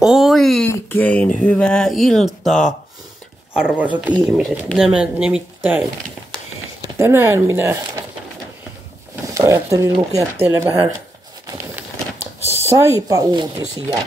Oikein hyvää iltaa, arvoisat ihmiset. Nämä nimittäin. Tänään minä ajattelin lukea teille vähän saipa-uutisia.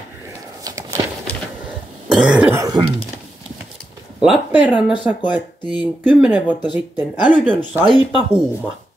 Lappeenrannassa koettiin 10 vuotta sitten älytön saipa-huuma.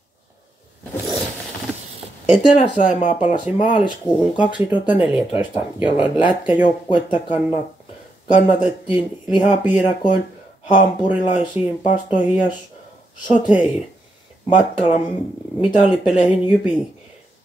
Etelä-Saimaa palasi maaliskuuhun 2014, jolloin lätkäjoukkuetta kannatettiin lihapiirakoin, hampurilaisiin, pastoihin ja soteihin. Matkalla mitalipeleihin Jypi.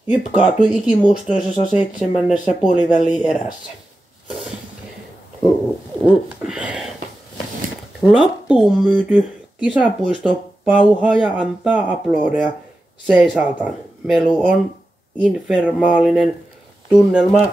Jyp kaatui ikimustoisessa seitsemännessä puoliväliin erässä. Loppuun myyty kisapuisto pauhaa ja antaa aplodeja seisaltaan. Melu on infernaalinen tunnelma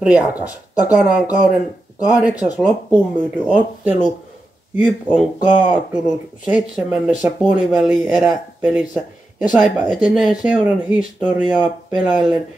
riakas. Takana on kauden kahdeksas loppuun myyty ottelu. Jyp on kaatunut seitsemännessä puoliväliin eräpelissä ja Saipa etenee seuran historiaa pelaillen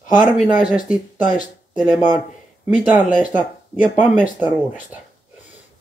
harvinaisesti taistelemaan mitalleista jopa mestaruudesta.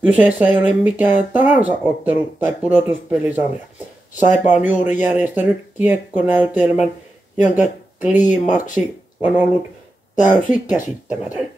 Kyseessä ei ole mikään tahansa ottelu tai pudotuspelisarja. Saipa on juuri järjestänyt kiekkonäytelmän, jonka kliimaksi on ollut täysin käsittämätön.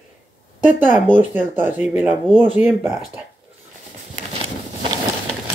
Tätä muisteltaisiin vielä vuosien päästä.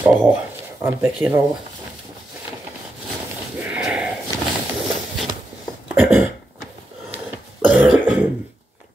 Oho, anteeksi rouva.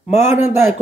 Maanantai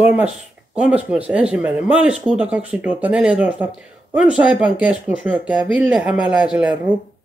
31. maaliskuuta 2014 on Saipan keskushyökkää Ville Hämäläiselle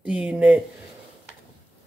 rutiine,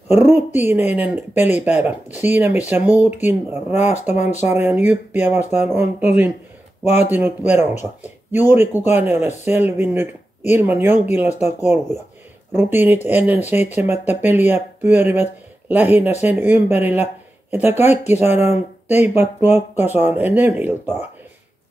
rutiineinen pelipäivä. Siinä missä muutkin raastavan sarjan jyppiä vastaan on tosin vaatinut veronsa. Juuri kukaan ei ole selvinnyt ilman jonkinlaista kolhuja. Rutiinit ennen seitsemättä peliä pyörivät lähinnä sen ympärillä, että kaikki saadaan teipattua kasaan ennen iltaa.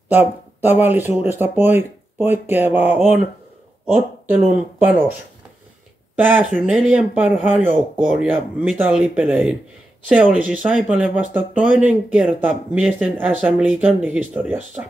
Ta- tavallisuudesta poik- poikkeavaa on ottelun panos. Pääsy neljän parhaan joukkoon ja mitallipeleihin. Se olisi Saipalle vasta toinen kerta miesten SM-liigan historiassa.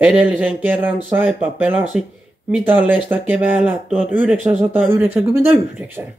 Edellisen kerran Saipa pelasi mitalleista keväällä 1999.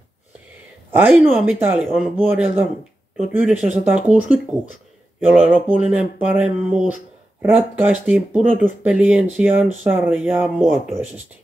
Ainoa mitali on vuodelta 1966, jolloin lopullinen paremmuus ratkaistiin pudotuspelien sijaan sarjaa muotoisesti.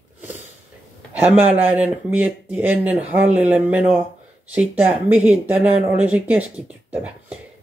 Hämäläinen mietti ennen hallille menoa sitä, mihin tänään olisi keskityttävä.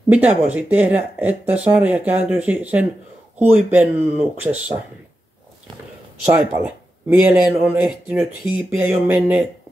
Mitä voisi tehdä, että sarja kääntyisi sen huipennuksessa Saipalle. Mieleen on ehtinyt hiipiä jo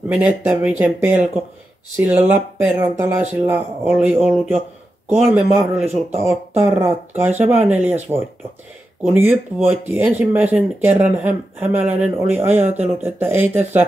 menettämisen pelko, sillä Lappeenrantalaisilla oli ollut jo kolme mahdollisuutta ottaa ratkaiseva neljäs voitto. Kun Jyp voitti ensimmäisen kerran, häm- Hämäläinen oli ajatellut, että ei tässä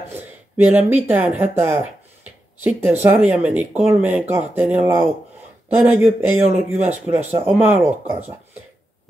vielä mitään hätää. Sitten sarja meni kolmeen kahteen ja lau. Taina Jyp ei ollut Jyväskylässä omaa luokkaansa.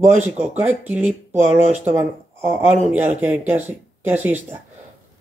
Voisiko kaikki lippua loistavan alun jälkeen käsi- käsistä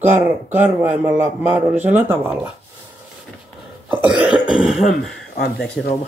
kar- karvaimalla mahdollisella tavalla? Anteeksi, rouva.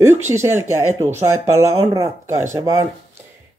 Yksi selkeä etu Saipalla on ratkaisevaan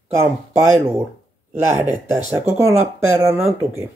kamppailuun lähdettäessä koko Lappeenrannan tuki.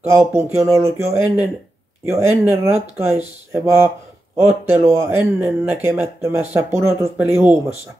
Kaupunki on ollut jo ennen, jo ennen ratkaisevaa ottelua ennen näkemättömässä pudotuspelihuumassa.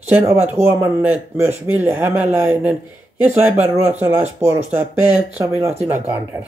Sen ovat huomanneet myös Ville Hämäläinen ja Saipan ruotsalaispuolustaja Pet Savilahti Nakander.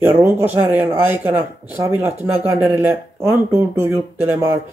Jo runkosarjan aikana Savilahti Nakanderille on tultu juttelemaan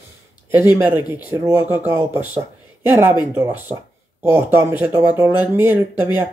esimerkiksi ruokakaupassa ja ravintolassa. Kohtaamiset ovat olleet miellyttäviä,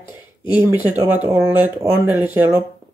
ihmiset ovat olleet onnellisia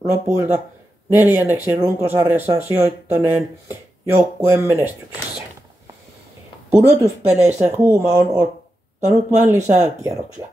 lopuilta neljänneksi runkosarjassa sijoittaneen joukkueen menestyksessä. Pudotuspeleissä huuma on ottanut vain lisää kierroksia.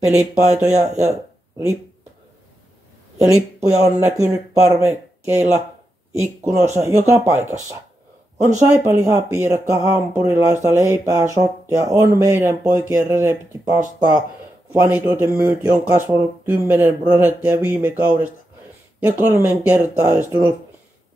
Pelipaitoja ja, lip- ja lippuja on näkynyt parvekkeilla ikkunoissa joka paikassa – on saipalihapiirakka, hampurilaista, leipää, sottia, on meidän poikien resepti pastaa. Fanituotemyynti on kasvanut 10 prosenttia viime kaudesta ja kolmen kertaistunut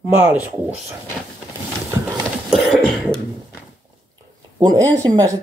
maaliskuussa. Kun ensimmäiset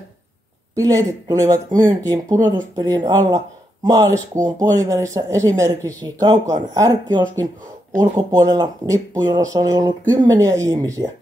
Biletit tulivat myyntiin pudotuspelien alla maaliskuun puolivälissä esimerkiksi kaukaan ärkioskin ulkopuolella lippujonossa oli ollut kymmeniä ihmisiä.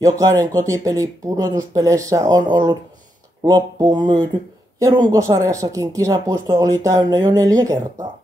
Jokainen kotipeli pudotuspeleissä on ollut loppuun myyty ja runkosarjassakin kisapuisto oli täynnä jo neljä kertaa.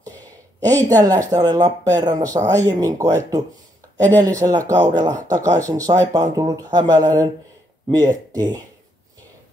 Ei tällaista ole Lappeenrannassa aiemmin koettu. Edellisellä kaudella takaisin Saipaan tullut hämäläinen miettii.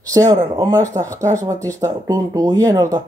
Seuran omasta kasvatista tuntuu hienolta,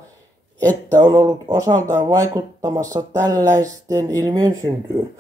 että on ollut osaltaan vaikuttamassa tällaisten ilmiön syntyyn.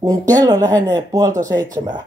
Kun kello lähenee puolta seitsemää,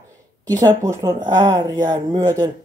kisapuiston ääriään myöten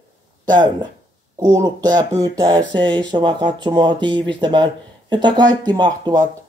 täynnä. Kuuluttaja pyytää seisova katsomoa tiivistämään, jotta kaikki mahtuvat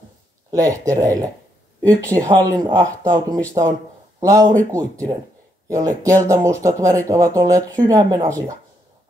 lehtereille. Yksi hallin ahtautumista on Lauri Kuittinen, jolle keltamustat värit ovat olleet sydämen asia,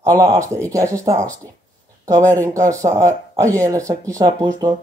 ala-asteikäisestä asti. Kaverin kanssa ajellessa kisapuistoon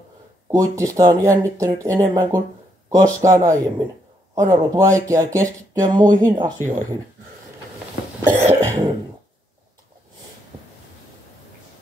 Kuittista on jännittänyt enemmän kuin koskaan aiemmin. On ollut vaikea keskittyä muihin asioihin.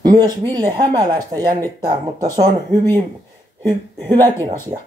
Myös Ville Hämäläistä jännittää, mutta se on hyvin, hy, hyväkin asia.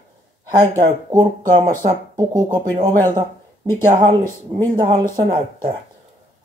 Hän käy kurkkaamassa pukukopin ovelta, mikä hallis, miltä hallissa näyttää.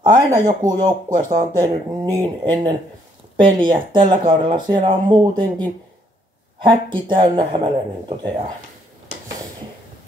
Aina joku joukkueesta on tehnyt niin ennen peliä. Tällä kaudella siellä on muutenkin häkki täynnä hämäläinen toteaa.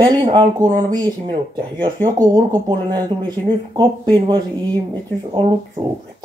Pelin alkuun on viisi minuuttia. Jos joku ulkopuolinen tulisi nyt koppiin, voisi ihmetys ollut suuri.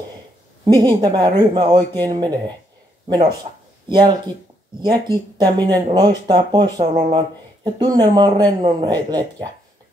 Mihin tämä ryhmä oikein menee? Menossa. Jälki, jäkittäminen loistaa poissaolollaan ja tunnelma on rennon letkä.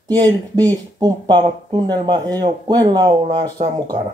Tietyt biisit pumppaavat tunnelmaa ja joukkueen laulaessa mukana.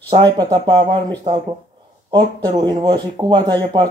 Saipa tapaa valmistautua otteluihin voisi kuvata jopa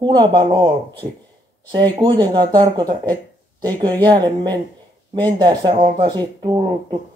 hulabalootsi. Se ei kuitenkaan tarkoita, etteikö jäälle men, mentäessä oltaisi tultu,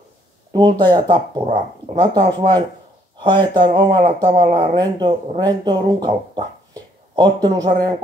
tulta ja tappuraa. Lataus vain haetaan omalla tavallaan rento, rentoudun kautta. Ottelusarjan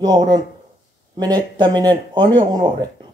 johdon menettäminen on jo unohdettu.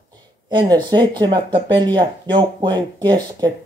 Ennen seitsemättä peliä joukkueen kesken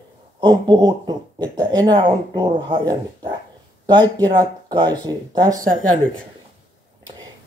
on puhuttu, että enää on turha jännittää. Kaikki ratkaisi tässä ja nyt.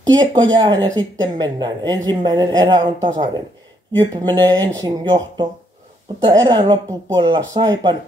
Kiekko jäähän ja sitten mennään. Ensimmäinen erä on tasainen. Jyp menee ensin johto, mutta erän loppupuolella Saipan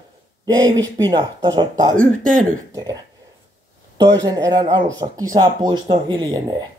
Davis Pina tasoittaa yhteen yhteen. Toisen erän alussa kisapuisto hiljenee.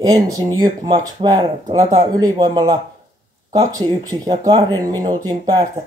Ensin Jyp Max Väärät lataa ylivoimalla 2-1 ja kahden minuutin päästä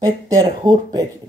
Petter Hudbeck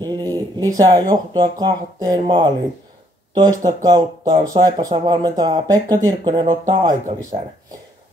lisää johtoa kahteen maaliin. Toista kauttaan Saipassa valmentaa Pekka Tirkkonen ottaa aikalisän.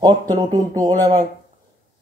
Ottelu tuntuu olevan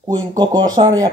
kuin koko sarja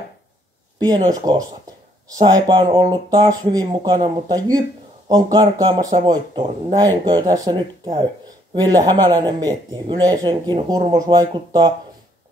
pienoiskoossa. Saipa on ollut taas hyvin mukana, mutta Jyp on karkaamassa voittoon. Näinkö tässä nyt käy? Ville Hämäläinen miettii. Yleisönkin hurmos vaikuttaa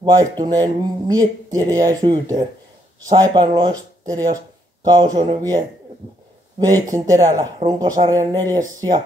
vaihtuneen mietteliäisyyteen. Saipan loistelias kausi on vie, veitsin terällä. Runkosarjan neljäs ja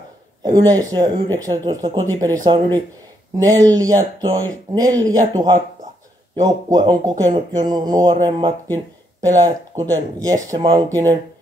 yleisöä 19 kotipelissä on yli 14, 4000. Joukkue on kokenut jo nuoremmatkin pelaajat, kuten Jesse Mankinen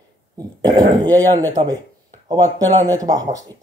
ja Janne Tavi, ovat pelanneet vahvasti.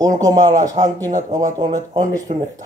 Ulkomaalaishankinnat ovat olleet onnistuneita.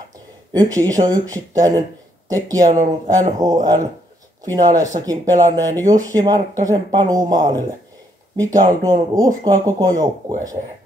Yksi iso yksittäinen tekijä on ollut NHL-finaaleissakin pelanneen Jussi Markkasen paluu maalille, mikä on tuonut uskoa koko joukkueeseen.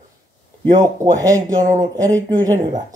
Joukkue henki on ollut erityisen hyvä.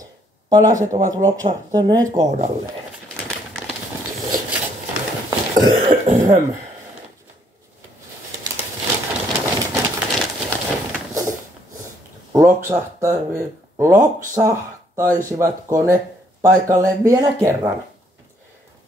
Palaset ovat loksahtaneet kohdalleen. loksahtaisivatko ne paikalle vielä kerran?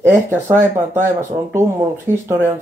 Ehkä Saipan taivas on tummunut historian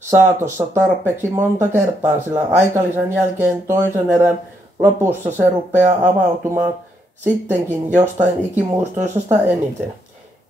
saatossa tarpeeksi monta kertaa, sillä aikalisän jälkeen toisen erän Lopussa se rupeaa avautumaan sittenkin jostain ikimuistoisesta eniten.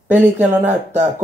Pelikello näyttää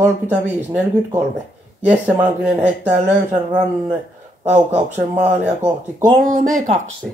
35-43. Jesse Mankinen heittää löysän ranne laukauksen maalia kohti 3-2.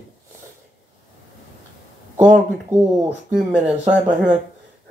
36-10 Saipa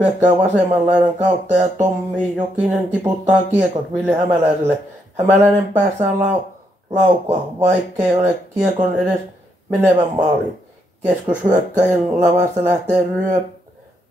hyökkää vasemman laidan kautta ja Tommi Jokinen tiputtaa kiekot Ville Hämäläiselle. Hämäläinen päästää lau- laukua, vaikkei ole kiekon edes menevän maaliin. Keskushyökkäjän lavasta lähtee ryö,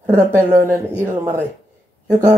röpelöinen Ilmari, joka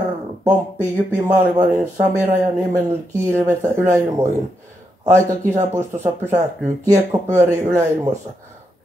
pomppii Jypi maalivallin Samira ja nimen kiilvestä yläilmoihin. Aito kisapuistossa pysähtyy, kiekko pyörii yläilmoissa.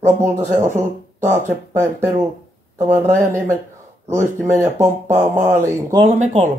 Lopulta se osuu taaksepäin peruuttavan Rajaniemen luistimen ja pomppaa maaliin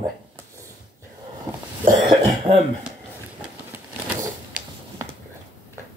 3-3.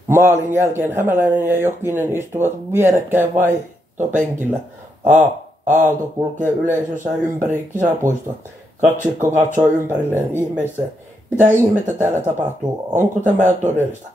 Maalin jälkeen Hämäläinen ja Jokinen istuvat vierekkäin vaihtopenkillä. A. Aalto kulkee yleisössä ympäri kisapuistoa. Kaksikko katsoo ympärilleen ihmeessä. Mitä ihmettä täällä tapahtuu? Onko tämä todellista?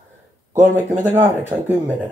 38-10.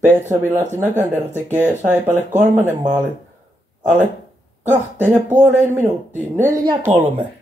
Petsa Villasti Nakander tekee Saipalle kolmannen maalin alle kahteen ja puoleen minuuttiin. Neljä kolme.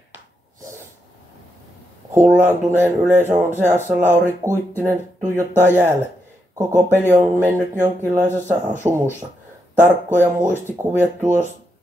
Hullaantuneen yleisön seassa Lauri Kuittinen tuijottaa jäälle. Koko peli on mennyt jonkinlaisessa sumussa. Tarkkoja muistikuvia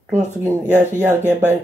tuostakin jäisi jälkeenpäin.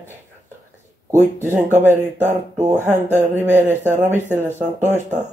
Kuittisen kaveri tarttuu häntä riveleistä ravistellessaan toista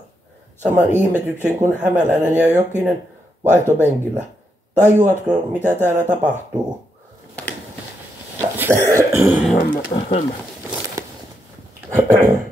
saman ihmetyksen kuin Hämäläinen ja Jokinen vaihtopenkillä. Tajuatko, mitä täällä tapahtuu?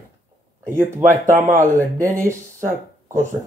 Jyp vaihtaa maalille Denis Sakkosen,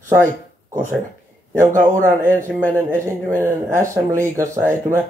Saikkosen, jonka uran ensimmäinen esiintyminen SM-liigassa ei tule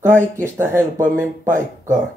kaikista helpoimmin paikkaan.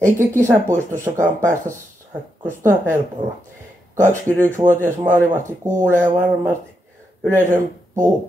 Eikä kisapuistossakaan päästä Sakkosta helpolla. 21-vuotias maalivahti kuulee varmasti yleisön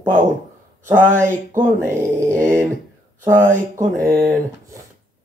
paun. Saikkonen, Saikkonen.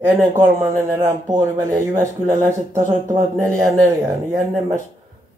Ennen kolmannen erään puoliväliä Jyväskyläläiset tasoittavat neljään neljään. Jännemmäs,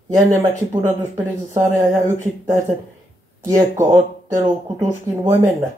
jännemmäksi pudotuspelit sarja ja yksittäisten kiekkoottelu kutuskin voi mennä.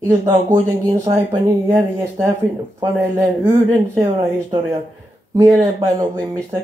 Ilta on kuitenkin Saipani järjestää faneilleen yhden seurahistorian mielenpainovimmista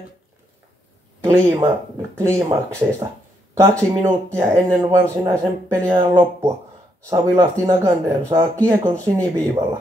kliima, kliimakseista. Kaksi minuuttia ennen varsinaisen peliajan loppua Savilahti Nagander saa kiekon siniviivalla.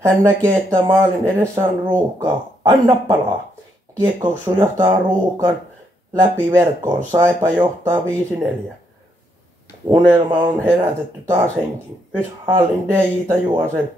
Hän näkee, että maalin edessä on ruuhkaa. Anna palaa! Kiekko sujahtaa ruuhkan läpi verkkoon. Saipa johtaa 5-4. Unelma on herätetty taas henkiin. Myös hallin DJ tajuaa sen,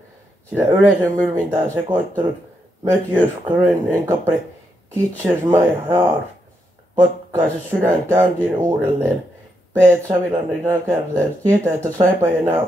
sillä yleisön mylvintään sekoittanut Matthew Screen kappale Kitchers My Heart potkaise sydän käyntiin uudelleen. Peet Savilainen tietää, että Saipa ei enää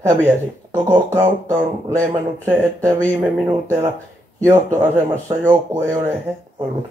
häviäisi. Koko kautta on leimannut se, että viime minuuteilla johtoasemassa joukkue ei ole hehmoillut.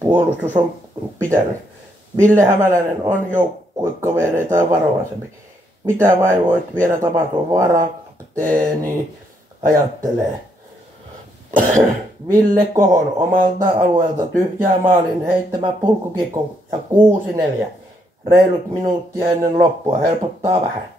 Puolustus on pitänyt. Ville Hämäläinen on joukkuekavereita varovaisempi. Mitä vain voit vielä tapahtua, varakapteeni ajattelee. Ville Kohon omalta alueelta tyhjää maalin heittämä pulkkukikko ja 6-4. Reilut minuuttia ennen loppua helpottaa vähän.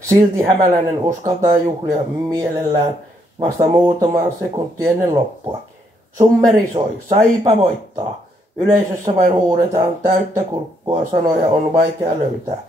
Silti hämäläinen uskaltaa juhlia mielellään vasta muutama sekunti ennen loppua. Summeri soi, saipa voittaa. Yleisössä vain huudetaan täyttä kurkkua, sanoja on vaikea löytää.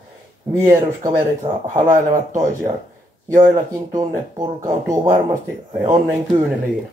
Vieruskaverit halailevat toisiaan. Joillakin tunne purkautuu varmasti onnen kyyneliin.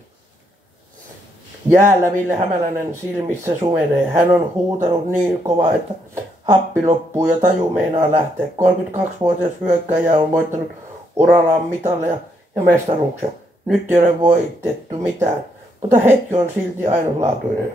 Jäällä Ville Hämäläinen silmissä sumenee. Hän on huutanut niin kovaa, että happi loppuu ja taju meinaa lähteä. 32-vuotias hyökkäjä on voittanut urallaan mitalleja ja mestaruuksia. Nyt ei ole voitettu mitään, mutta hetki on silti ainutlaatuinen.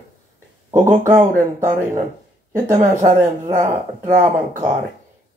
Koko kauden tarinan ja tämän sarjan dra- draaman kaari.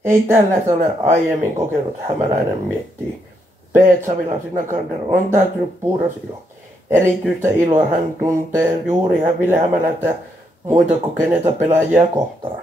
Ei tällaista ole aiemmin kokenut, hämäläinen miettii. Peet Nakander on täytynyt puhdas ilo. Erityistä iloa hän tuntee juuri hän Ville Hämäläistä muita kokeneita pelaajia kohtaan,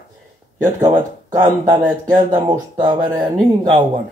jotka ovat kantaneet keltamustaa värejä niin kauan.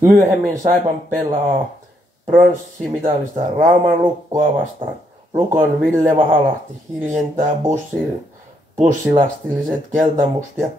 Myöhemmin Saipan pelaa pronssimitalista Rauman lukkoa vastaan. Lukon Ville Vahalahti hiljentää bussi, bussilastilliset keltamustia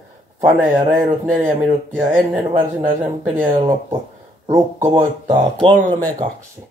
faneja reilut neljä minuuttia ennen varsinaisen peliajan loppua. Lukko voittaa 3-2.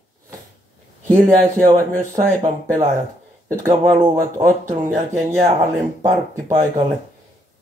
Hiljaisia ovat myös Saipan pelaajat, jotka valuvat ottelun jälkeen jäähallin parkkipaikalle.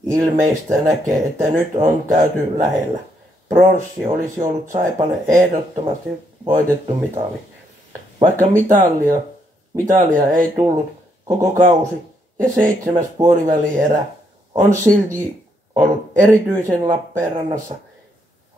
Ilmeistä näkee, että nyt on käyty lähellä. Pronssi olisi ollut Saipalle ehdottomasti voitettu mitali. Vaikka mitalia, mitalia ei tullut koko kausi ja seitsemäs puoliväli erä on silti ollut erityisen Lappeenrannassa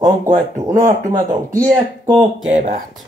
on koettu unohtumaton kiekko kevät.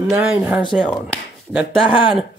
Näinhän se on. Ja tähän,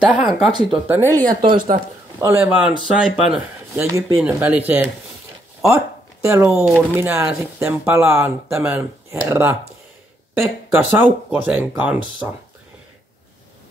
tähän 2014 olevaan Saipan ja Jypin väliseen otteluun minä sitten palaan tämän herra Pekka Saukkosen kanssa.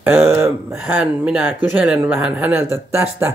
Öö, hän, minä kyselen vähän häneltä tästä,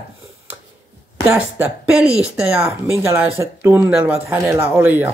tästä pelistä ja minkälaiset tunnelmat hänellä oli ja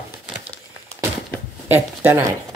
että näin.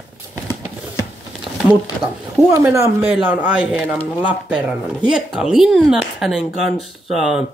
Mutta huomenna meillä on aiheena Lappeenrannan hiekkalinnat hänen kanssaan.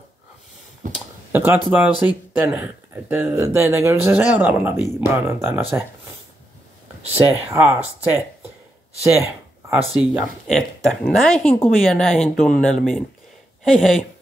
Ja katsotaan sitten, että teetäänkö se seuraavana maanantaina se, se haast, se, se asia, että näihin kuvia näihin tunnelmiin. Hei hei!